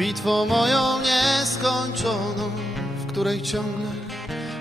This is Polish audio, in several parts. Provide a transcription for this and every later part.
Bitwą moją nieskończoną, w której ciągle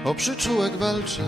o przyczółek walczę.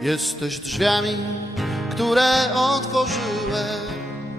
Jesteś drzwiami, które otworzyłem,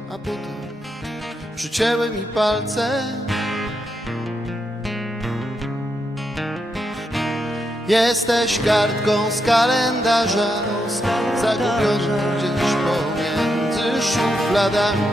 a potem przycięły mi palce. Jesteś kartką z kalendarza, zagubioną gdzieś szufladami.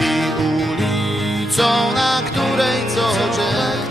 I ulicą, na której co dzień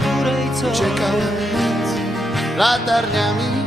latarniami.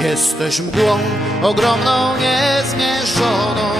Jesteś mgłą ogromną, niezmierzoną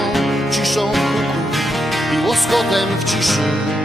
Ciszą huku i łoskotem w ciszy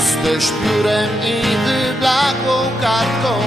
Jesteś piórem i wyblakłą kartką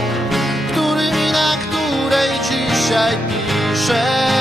Którymi na której dzisiaj piszę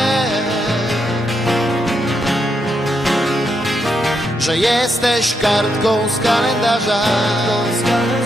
że jesteś kartką z kalendarza,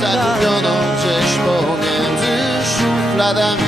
zagubioną gdzieś pomiędzy szufladami.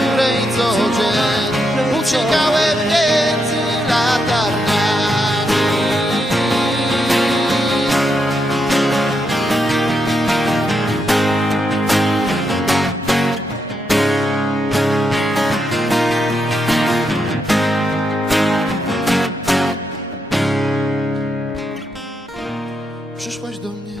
Przyszłaś do mnie,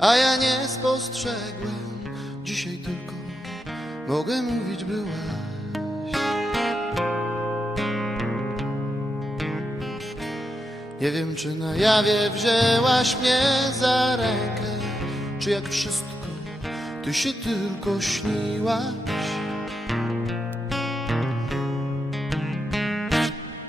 a ja nie spostrzegłem. Dzisiaj tylko mogę mówić byłaś. Nie wiem, czy na jawie wzięłaś mnie za rękę, czy jak wszystko, ty się tylko śniłaś.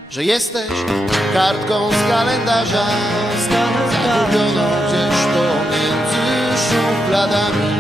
Że jesteś kartką z kalendarza, zagubioną gdzieś pomiędzy szufladami.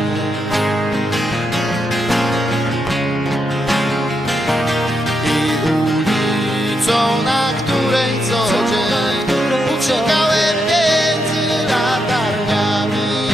I ulicą, na której co dzień uciekałem między latarniami.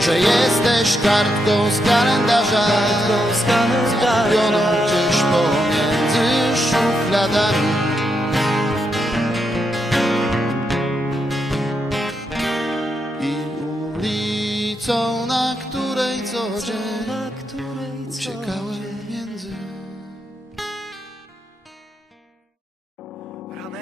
Że jesteś kartką z kalendarza, zagubioną gdzieś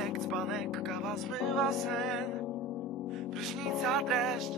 Ranek, dzbanek, kawa zmywa sen. Prysznica, dreszcz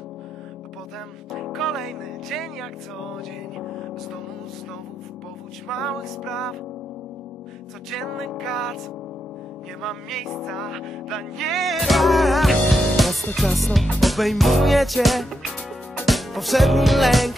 A potem kolejny dzień jak co dzień. Z domu znowu w powódź małych spraw. Codzienny kac Nie mam miejsca dla nieba. Jasno, ciasno obejmuje cię. Powszedni lęk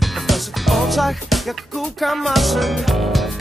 W naszych oczach jak kółka maszyn.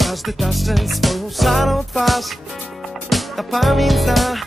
Każdy taszczy swoją szarą twarz ta pamięć zna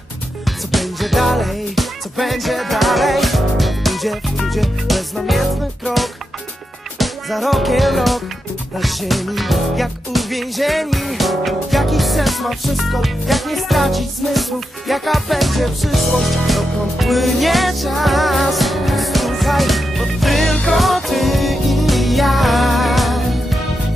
Co będzie dalej, co będzie dalej. Ludzie, w ludzie, beznamiętny krok. Za rokiem rok na ziemi Jak uwięzieni. Jaki sens ma wszystko, jak nie stracić zmysłów? Jaka będzie przyszłość, dokąd płynie czas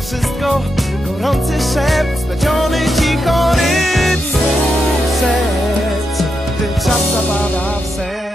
wszystko. Gorący szept Spleciony cicho rytm serc Gdy czas zapada w sen.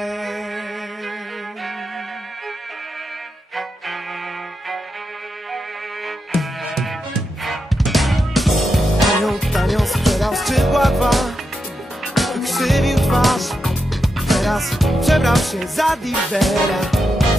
Tanio, tanio sprzedał skrzydła dwa. Wykrzywił twarz. Teraz przebrał się za dealera.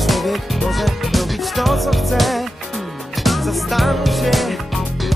Człowiek może robić to co chce Zastanów się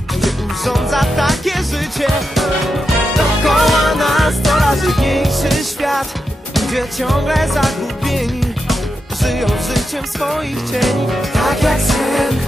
Gdzie urządza takie życie. Dookoła nas coraz dziwniejszy świat Ludzie ciągle zagubieni swoich cieni. Tak jak sen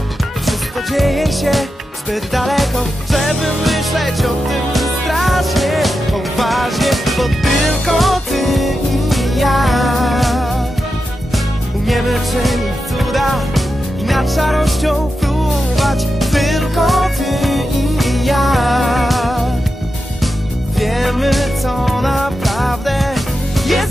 Wszystko dzieje się zbyt daleko. Żeby myśleć o tym strasznie Poważnie Bo tylko ty i ja. Umiemy czynić cuda I nad szarością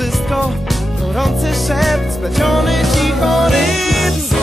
wszystko. Gorący szept, spleciony cicho rytm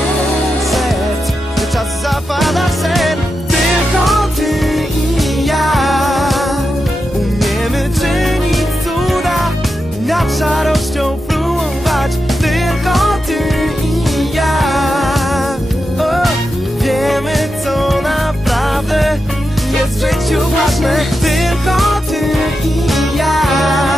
serc czas zapada sen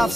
Ty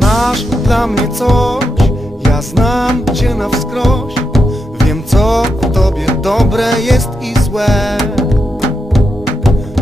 masz dla mnie coś, ja znam cię na wskroś co w tobie dobre jest i złe.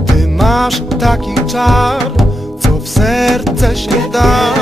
Ty masz taki czar, co w serce się da.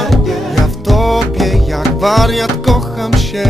Ja w tobie jak wariat kocham się.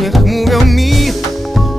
Niech mówią mi,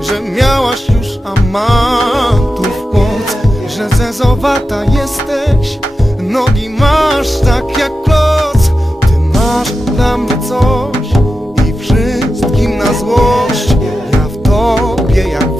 że miałaś już amantów moc Że zezowata jesteś, nogi masz tak jak kloc. Ty masz dla mnie coś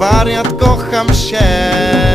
wariat kocham się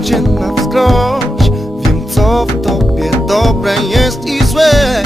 znam cię na wskroś Wiem co w tobie dobre jest i złe.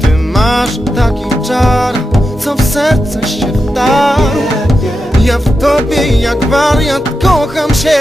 Ty masz taki czar, co w serce się wdarł Ja w tobie jak wariat kocham się.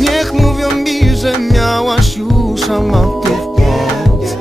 Niech mówią mi, że miałaś już amantów. Moc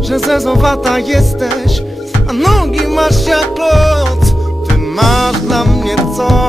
Że zezowata jesteś, a nogi masz jak kloc. Ty masz dla mnie coś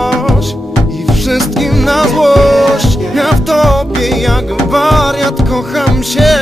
na złość. Ja w tobie jak wariat kocham się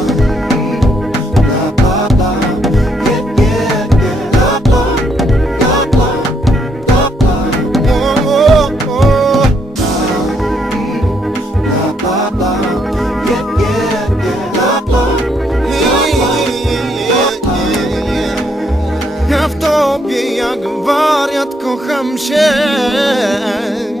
Ja